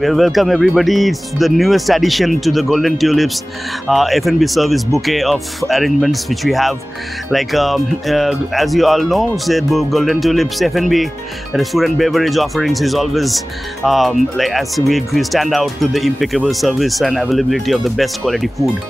Well, welcome everybody. It's the newest addition to the Golden Tulips uh, F&B service bouquet of arrangements which we have. Like um, uh, as you all know, Golden Tulips F&B, the food and beverage offerings is always um, like as we, we stand out to the impeccable service and availability of the best quality food.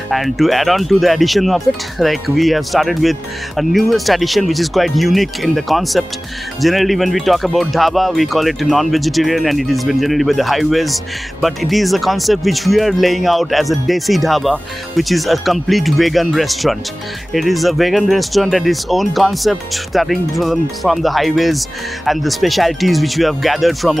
And to add on to the addition of it, like we have started with a newest addition which is quite unique in the concept. Generally, when we talk about dhaba, we call it non-vegetarian, and it been generally by the highways. But it is a concept which we are laying out as a desi dhaba which is a complete vegan restaurant. It is a vegan restaurant at its own concept starting from, from the highways and the specialities which we have gathered from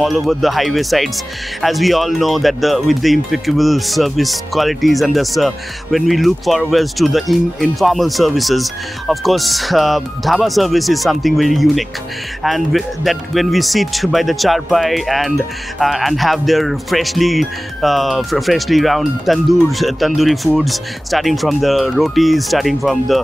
all over the highway sites as we all know that the with the impeccable service qualities and the uh, when we look forward to the in, informal services of course uh, dhaba service is something very unique and that when we sit by the charpai and uh, and have their freshly uh, freshly round tandoor tandoori foods, starting from the rotis, starting from the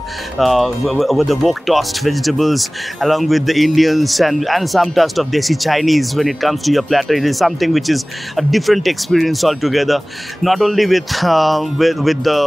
uh, with the wok tossed vegetables, along with the Indians and and some touch of desi Chinese when it comes to your platter. It is something which is a different experience altogether. Not only with uh, with with the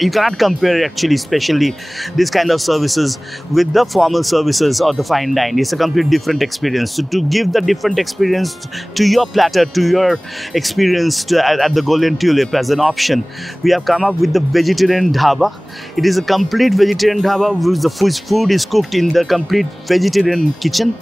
you cannot compare actually, especially this kind of services with the formal services or the fine dine. It's a complete different experience. So to give the different experience to your platter, to your experienced at, at, the Golden Tulip as an option, we have come up with the vegetarian dhaba. It is a complete vegetarian dhaba where the food is cooked in the complete vegetarian kitchen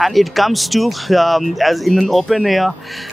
and it comes to um, as in an open air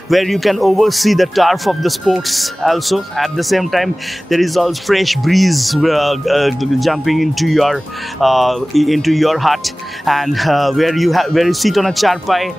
where you can oversee the turf of the sports also. At the same time, there is also fresh breeze uh, uh, jumping into your uh, into your hut and where you have where you sit on a charpai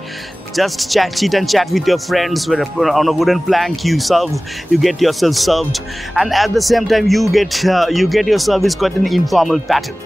just chat, chit and chat with your friends where on a wooden plank you serve you get yourself served and at the same time you get uh, you get your service quite an informal pattern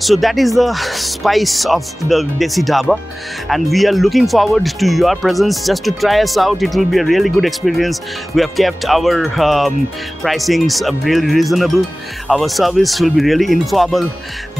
so that is the spice of the Desi Dhaba and we are looking forward to your presence just to try us out. It will be a really good experience. We have kept our um, pricings really reasonable. Our service will be really informal.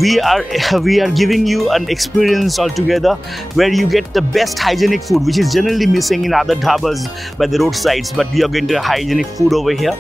We are we are giving you an experience altogether where you get the best hygienic food which is generally missing in other dhabas by the roadsides but we are going to hygienic food over here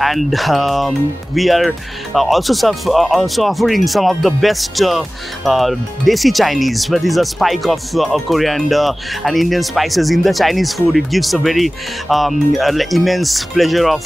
and um, we are uh, also uh, also offering some of the best uh, uh, Uh, uh, desi Chinese, where there's a spike of, uh, coriander uh, and Indian spices in the Chinese food. It gives a very um, immense pleasure of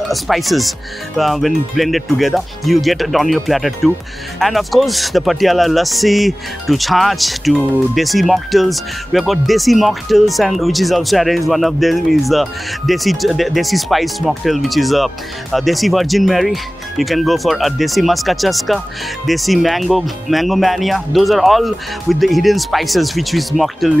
spices when blended together. You get it on your platter too. And of course, the Patiala lassi to chach to desi mocktails. We have got desi mocktails and which is also arranged. One of them is the desi, desi spiced mocktail, which is a, a desi virgin Mary. You can go for a desi maska chaska, desi mango mango mania. Those are all with the hidden spices which this mocktail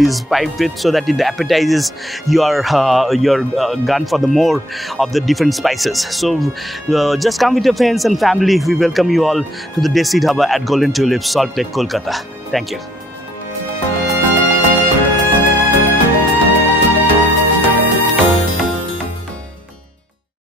is piped with so that it appetizes your uh, your uh, gun for the more of the different spices. So uh, just come with your friends and family. We welcome you all to the desi dhaba at golden tulip salt lake kolkata. Thank you